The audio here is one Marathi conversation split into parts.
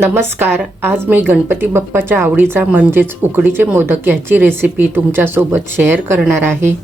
नमस्कार आज मी गणपती बाप्पाच्या आवडीचा म्हणजेच उकडीचे मोदक याची रेसिपी तुमच्यासोबत शेअर करणार आहे.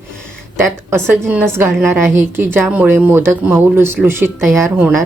त्यात असं जिन्नस घालणार आहे की ज्यामुळे मोदक मऊ लुसलुशीत तयार होणार.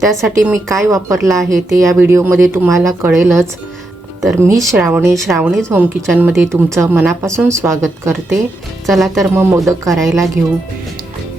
त्यासाठी मी काय वापरलं आहे ते या व्हिडिओमध्ये तुम्हाला कळेलच. तर मी श्रावणी श्रावणीज होम किचनमध्ये तुमचं मनापासून स्वागत करते. चला तर मग मोदक करायला घेऊ.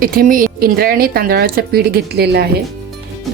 इथे मी इंद्रायणी तांदळाचं पीठ घेतलेलं आहे.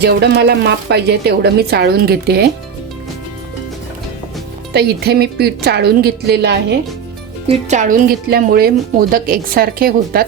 जेवढं मला माप पाहिजे तेवढं मी चाळून घेते. तर इथे मी पीठ चाळून घेतलेलं आहे. पीठ चाळून घेतल्यामुळे मोदक एकसारखे होतात.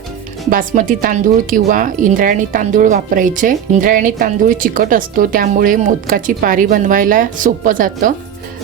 बासमती तांदूळ किंवा इंद्रायणी तांदूळ वापरायचे. इंद्रायणी तांदूळ चिकट असतो त्यामुळे मोदकाची पारी बनवायला सोपं जातं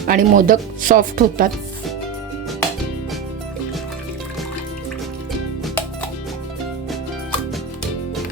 आणि मोदक सॉफ्ट होतात.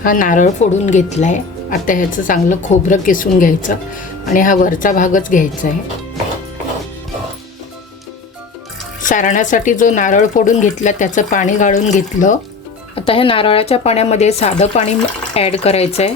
हा नारळ फोडून घेतला आहे आता ह्याचं चांगलं खोबरं किसून घ्यायचं आणि हा वरचा भागच घ्यायचा आहे. सारण्यासाठी जो नारळ फोडून घेतला त्याचं पाणी गाळून घेतलं. आता ह्या नारळाच्या पाण्यामध्ये साधं पाणी ॲड करायचं आहे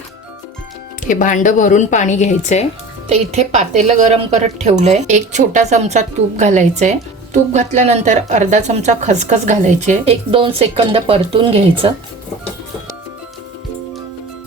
हे भांडं भरून पाणी घ्यायचं आहे तर इथे पातेलं गरम करत ठेवलं आहे एक छोटा चमचा तूप घालायचं आहे तूप घातल्यानंतर अर्धा चमचा खसखस घालायचे. एक दोन सेकंद परतून घ्यायचं.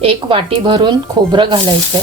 एक वाटी भरून खोबरं घालायचं.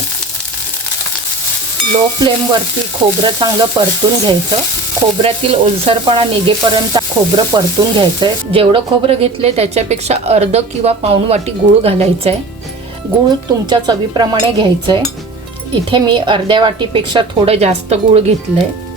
लो फ्लेमवरती खोबरं चांगलं परतून घ्यायचं. खोबऱ्यातील ओलसरपणा निघेपर्यंत खोबरं परतून घ्यायचं आहे जेवढं खोबरं घेतले त्याच्यापेक्षा अर्ध किंवा पाऊण वाटी गूळ घालायचं आहे गूळ तुमच्या चवीप्रमाणे घ्यायचं आहे इथे मी अर्ध्या वाटीपेक्षा थोडं जास्त गूळ घेतलं आहे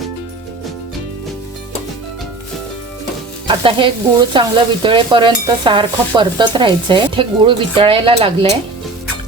आता हे गूळ चांगलं वितळेपर्यंत सारखं परतत राहायचं आहे हे गूळ वितळायला लागलंय.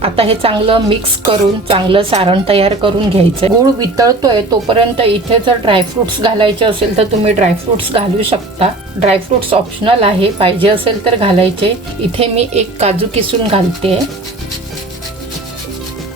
आता हे चांगलं मिक्स करून चांगलं सारण तयार करून घ्यायचं. गूळ वितळतोय तोपर्यंत इथे जर ड्रायफ्रुट्स घालायचे असेल तर तुम्ही ड्रायफ्रुट्स घालू शकता. ड्रायफ्रुट्स ऑप्शनल आहे पाहिजे असेल तर घालायचे. इथे मी एक काजू किसून घालते.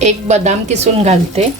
एक बदाम किसून घालते.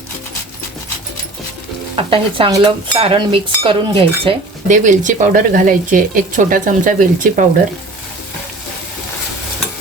आता हे चांगलं सारण मिक्स करून घ्यायचं आहे ते वेलची पावडर घालायची. आहे एक छोटा चमचा वेलची पावडर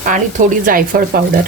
आणि थोडी जायफळ पावडर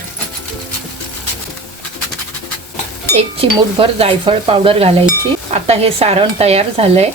एक चिमूटभर जायफळ पावडर घालायची. आता हे सारण तयार झालंय.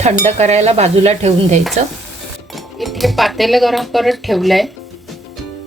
थंड करायला बाजूला ठेवून द्यायचं. इथे पातेलं गरम करत ठेवलंय.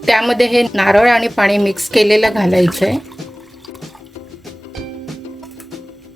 त्यामध्ये हे नारळ आणि पाणी मिक्स केलेलं घालायचं आहे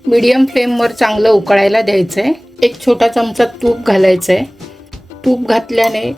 मीडियम फ्लेमवर चांगलं उकळायला द्यायचं आहे एक छोटा चमचा तूप घालायचं आहे तूप घातल्याने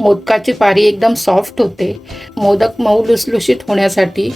मोदकाची पारी एकदम सॉफ्ट होते. मोदक मऊ लुसलुशीत होण्यासाठी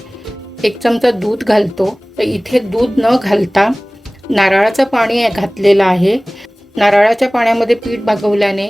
एक चमचा दूध घालतो. तर इथे दूध न घालता नारळाचं पाणी घातलेलं आहे. नारळाच्या पाण्यामध्ये पीठ भागवल्याने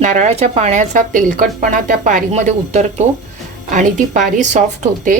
नारळाच्या पाण्याचा तेलकटपणा त्या पारीमध्ये उतरतो आणि ती पारी सॉफ्ट होते.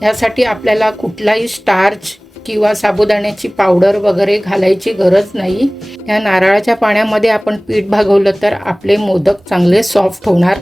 ह्यासाठी आपल्याला कुठलाही स्टार्च किंवा साबुदाण्याची पावडर वगैरे घालायची गरज नाही. या नारळाच्या पाण्यामध्ये आपण पीठ भागवलं तर आपले मोदक चांगले सॉफ्ट होणार.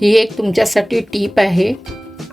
ही एक तुमच्यासाठी टीप आहे.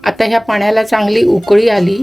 आता ह्या पाण्याला चांगली उकळी आली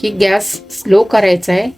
की गॅस स्लो करायचा आहे.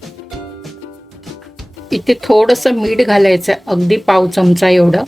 इथे थोडंसं मीठ घालायचं आहे अगदी पाव चमचा एवढं.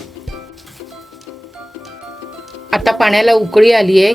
आता पाण्याला उकळी आली आहे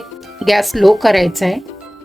गॅस लो करायचा आहे.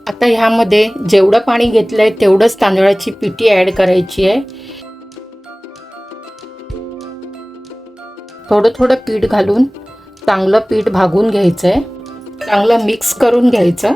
आता ह्यामध्ये जेवढं पाणी घेतलं आहे तेवढंच तांदळाची पिठी ॲड करायची आहे. थोडं थोडं पीठ घालून चांगलं पीठ भागून घ्यायचं आहे. चांगलं मिक्स करून घ्यायचं.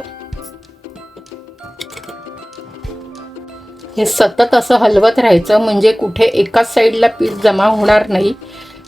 हे सतत असं हलवत राहायचं म्हणजे कुठे एकाच साईडला पीठ जमा होणार नाही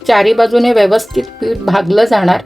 चारी बाजूने व्यवस्थित पीठ भागलं जाणार.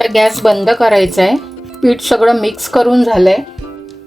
तर गॅस बंद करायचा आहे पीठ सगळं मिक्स करून झालं आहे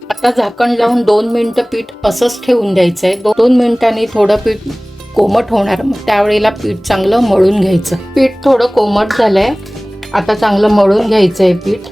आता झाकण लावून दोन मिनटं पीठ असंच ठेवून द्यायचं आहे दोन मिनिटांनी थोडं पीठ कोमट होणार मग त्यावेळेला पीठ चांगलं मळून घ्यायचं. पीठ थोडं कोमट झालं आहे आता चांगलं मळून घ्यायचं आहे पीठ.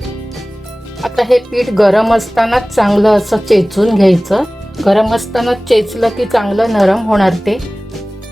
आता हे पीठ गरम असतानाच चांगलं असं चेचून घ्यायचं. गरम असताना चेचलं की चांगलं नरम होणार ते.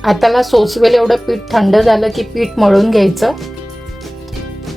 आताला सोसवेल एवढं पीठ थंड झालं की पीठ मळून घ्यायचं.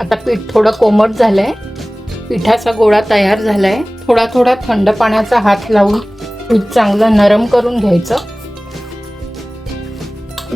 आता पीठ थोडं कोमट झालंय. पिठाचा गोळा तयार झालाय. थोडा थोडा थंड पाण्याचा हात लावून पीठ चांगलं नरम करून घ्यायचं.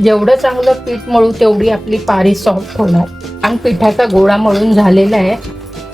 जेवढं चांगलं पीठ मळू तेवढी आपली पारी सॉफ्ट होणार. आणि पिठाचा गोळा मळून झालेला आहे.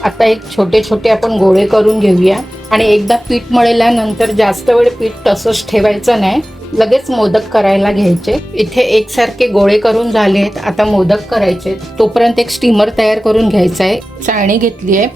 आता एक छोटे छोटे आपण गोळे करून घेऊया. आणि एकदा पीठ मळल्यानंतर जास्त वेळ पीठ तसंच ठेवायचं नाही. लगेच मोदक करायला घ्यायचे. इथे एकसारखे गोळे करून झाले आहेत. आता मोदक करायचे तोपर्यंत एक स्टीमर तयार करून घ्यायचा आहे. चाळणी घेतली आहे.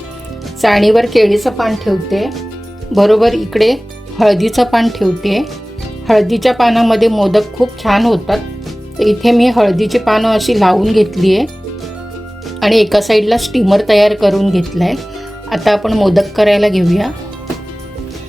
चाळणीवर केळीचं पान ठेवते. बरोबर इकडे हळदीचं पान ठेवते. हळदीच्या पानामध्ये मोदक खूप छान होतात. तर इथे मी हळदीची पानं अशी लावून घेतली आहे. आणि एका साईडला स्टीमर तयार करून घेतला आहे आता आपण मोदक करायला घेऊया.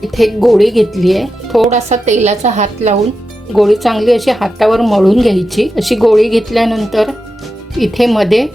इथे एक गोळी घेतली आहे. थोडासा तेलाचा हात लावून गोळी चांगली अशी हातावर मळून घ्यायची. अशी गोळी घेतल्यानंतर इथे मध्ये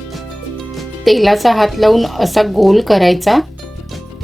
तेलाचा हात लावून असा गोल करायचा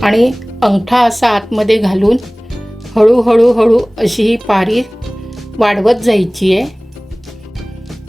आणि अंगठा असा आतमध्ये घालून हळूहळू हळू अशी ही पारी वाढवत जायची आहे.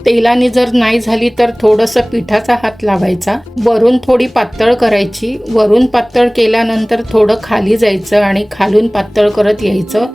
तेलाने जर नाही झाली तर थोडंसं पिठाचा हात लावायचा. वरून थोडी पातळ करायची. वरून पातळ केल्यानंतर थोडं खाली जायचं आणि खालून पातळ करत यायचं.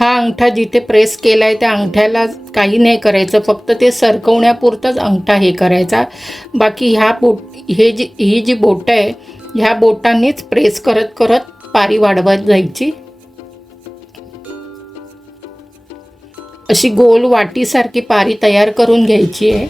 हा अंगठा जिथे प्रेस केला आहे त्या अंगठ्याला काही नाही करायचं. फक्त ते सरकवण्यापुरतंच अंगठा हे करायचा. बाकी ह्या बोट हे जी ही जी बोटं आहे ह्या बोटांनीच प्रेस करत करत पारी वाढवत जायची. अशी गोल वाटीसारखी पारी तयार करून घ्यायची आहे.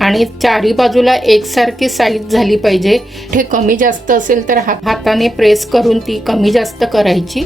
आणि चारी बाजूला एकसारखी साईज झाली पाहिजे. हे कमी जास्त असेल तर हा हाताने प्रेस करून ती कमी जास्त करायची.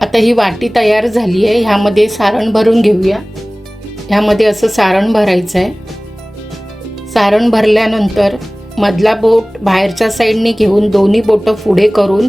आता ही वाटी तयार झाली आहे. ह्यामध्ये सारण भरून घेऊया. ह्यामध्ये असं सारण भरायचं आहे. सारण भरल्यानंतर मधला बोट बाहेरच्या साईडने घेऊन दोन्ही बोटं पुढे करून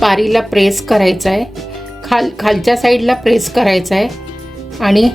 पारीला प्रेस करायचं आहे. खाल खालच्या साईडला प्रेस करायचा आहे आणि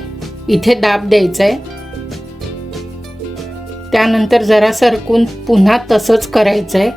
इथे दाब द्यायचा आहे त्यानंतर जरा सरकून पुन्हा तसंच करायचं आहे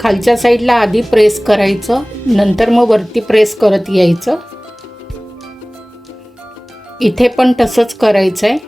खालच्या साईडला आधी प्रेस करायचं नंतर मग वरती प्रेस करत यायचं. इथे पण तसंच करायचं आहे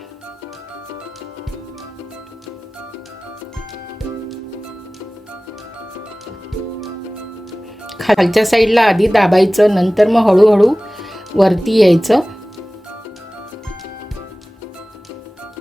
खालच्या साईडला आधी दाबायचं नंतर मग हळूहळू वरती यायचं.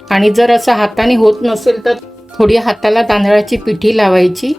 आणि जर असं हाताने होत नसेल तर थोडी हाताला तांदळाची पिठी लावायची.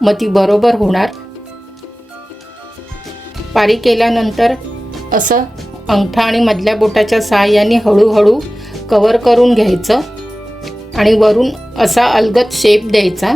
मग ती बरोबर होणार. पारी केल्यानंतर असं अंगठा आणि मधल्या बोटाच्या सहाय्याने हळूहळू कवर करून घ्यायचं. आणि वरून असा अलगत शेप द्यायचा.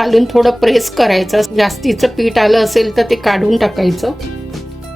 खालून थोडं प्रेस करायचं. जास्तीचं पीठ आलं असेल तर ते काढून टाकायचं.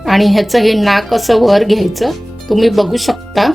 आणि ह्याचं हे नाक असं वर घ्यायचं. तुम्ही बघू शकता.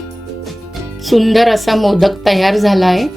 सुंदर असा मोदक तयार झाला आहे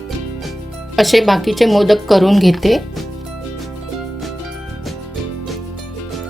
असे बाकीचे मोदक करून घेते.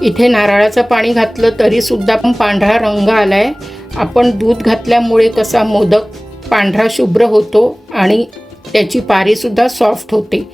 इथे नारळाचं पाणी घातलं तरी सुद्धा पण पांढरा रंग आलाय. आपण दूध घातल्यामुळे कसा मोदक पांढरा शुभ्र होतो आणि त्याची पारीसुद्धा सॉफ्ट होते.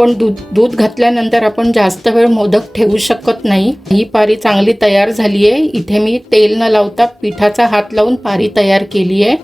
पण दूध दूध घातल्यानंतर आपण जास्त वेळ मोदक ठेवू शकत नाही. ही पारी चांगली तयार झाली आहे इथे मी तेल न लावता पिठाचा हात लावून पारी तयार केली आहे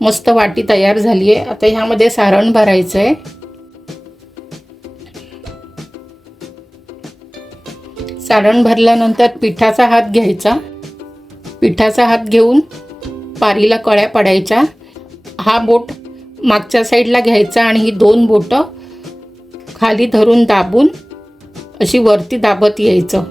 मस्त वाटी तयार झाली आहे आता ह्यामध्ये सारण भरायचं आहे सारण भरल्यानंतर पिठाचा हात घ्यायचा. पिठाचा हात घेऊन पारीला कळ्या पडायच्या. हा बोट मागच्या साईडला घ्यायचा आणि ही दोन बोटं खाली धरून दाबून अशी वरती दाबत यायचं.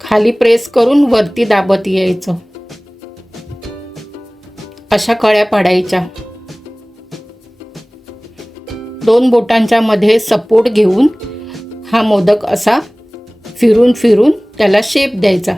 खाली प्रेस करून वरती दाबत यायचं. अशा कळ्या पाडायच्या. दोन बोटांच्या मध्ये सपोर्ट घेऊन हा मोदक असा फिरून फिरून त्याला शेप द्यायचा.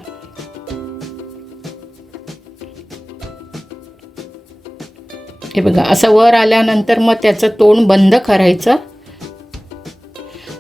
हे बघा असं वर आल्यानंतर मग त्याचं तोंड बंद करायचं.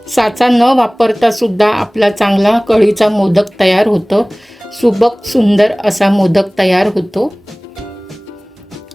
साचा न वापरता सुद्धा आपला चांगला कळीचा मोदक तयार होतो. सुबक सुंदर असा मोदक तयार होतो.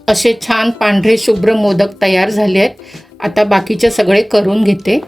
असे छान पांढरे शुभ्र मोदक तयार झाले आहेत. आता बाकीचे सगळे करून घेते.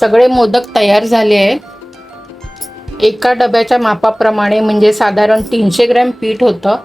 सगळे मोदक तयार झाले आहेत. एका डब्याच्या मापाप्रमाणे म्हणजे साधारण तीनशे ग्रॅम पीठ होतं.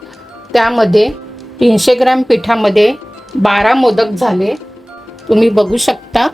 त्यामध्ये तीनशे ग्रॅम पिठामध्ये बारा मोदक झाले. तुम्ही बघू शकता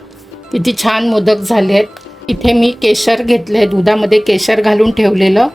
किती छान मोदक झाले आहेत. इथे मी केशर घेतलं आहे दुधामध्ये केशर घालून ठेवलेलं.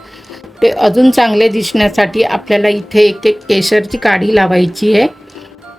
ते अजून चांगले दिसण्यासाठी आपल्याला इथे एक एक केशरची काडी लावायची आहे.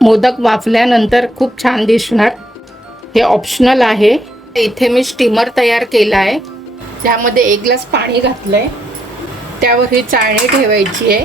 मोदक वाफल्यानंतर खूप छान दिसणार. हे ऑप्शनल आहे. इथे मी स्टीमर तयार केला आहे. त्यामध्ये एक ग्लास पाणी घातलं आहे त्यावर ही चाळणी ठेवायची आहे.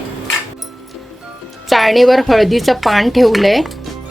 चाळणीवर हळदीचं पान ठेवलं आहे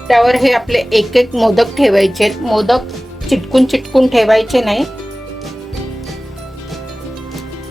त्यावर हे आपले एक एक मोदक ठेवायचे मोदक चिटकून चिटकून ठेवायचे नाही.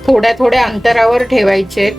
थोड्या थोड्या अंतरावर ठेवायचे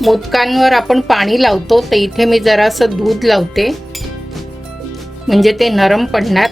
मोदकांवर आपण पाणी लावतो. तर इथे मी जरासं दूध लावते. म्हणजे ते नरम पडणार.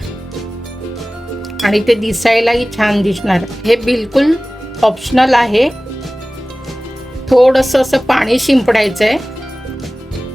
आणि ते दिसायलाही छान दिसणार. हे बिलकुल ऑप्शनल आहे. थोडंसं असं पाणी शिंपडायचं आहे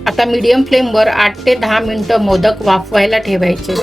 आता मीडियम फ्लेमवर आठ ते दहा मिनटं मोदक वाफवायला ठेवायचे.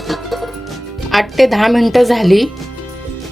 आठ ते दहा मिनटं झाली.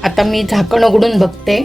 आता मी झाकण उघडून बघते.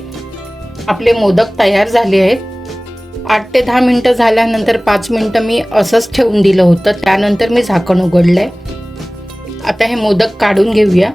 आपले मोदक तयार झाले आहेत. आठ ते दहा मिनटं झाल्यानंतर पाच मिनटं मी असंच ठेवून दिलं होतं. त्यानंतर मी झाकण उघडलं आहे आता हे मोदक काढून घेऊया.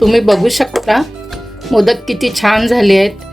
तुम्ही बघू शकता मोदक किती छान झाले आहेत.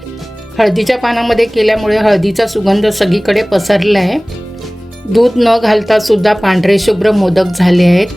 हळदीच्या पानामध्ये केल्यामुळे हळदीचा सुगंध सगळीकडे पसरला आहे. दूध न घालता सुद्धा पांढरे शुभ्र मोदक झाले आहेत.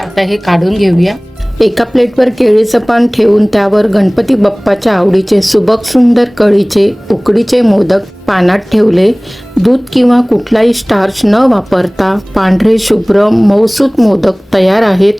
आता हे काढून घेऊया. एका प्लेटवर केळीचं पान ठेवून त्यावर गणपती बाप्पाच्या आवडीचे सुबक सुंदर कळीचे उकडीचे मोदक पानात ठेवले. दूध किंवा कुठलाही स्टार्च न वापरता पांढरे शुभ्र मौसूत मोदक तयार आहेत.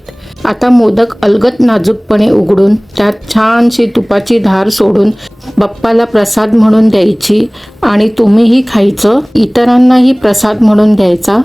आता मोदक अलगत नाजूकपणे उघडून त्यात छानशी तुपाची धार सोडून बाप्पाला प्रसाद म्हणून द्यायची आणि तुम्हीही खायचं इतरांनाही प्रसाद म्हणून द्यायचा.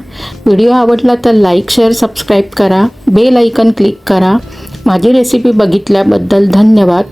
व्हिडिओ आवडला तर लाईक शेअर सबस्क्राईब करा. बेल ऐकन क्लिक करा. माझी रेसिपी बघितल्याबद्दल धन्यवाद.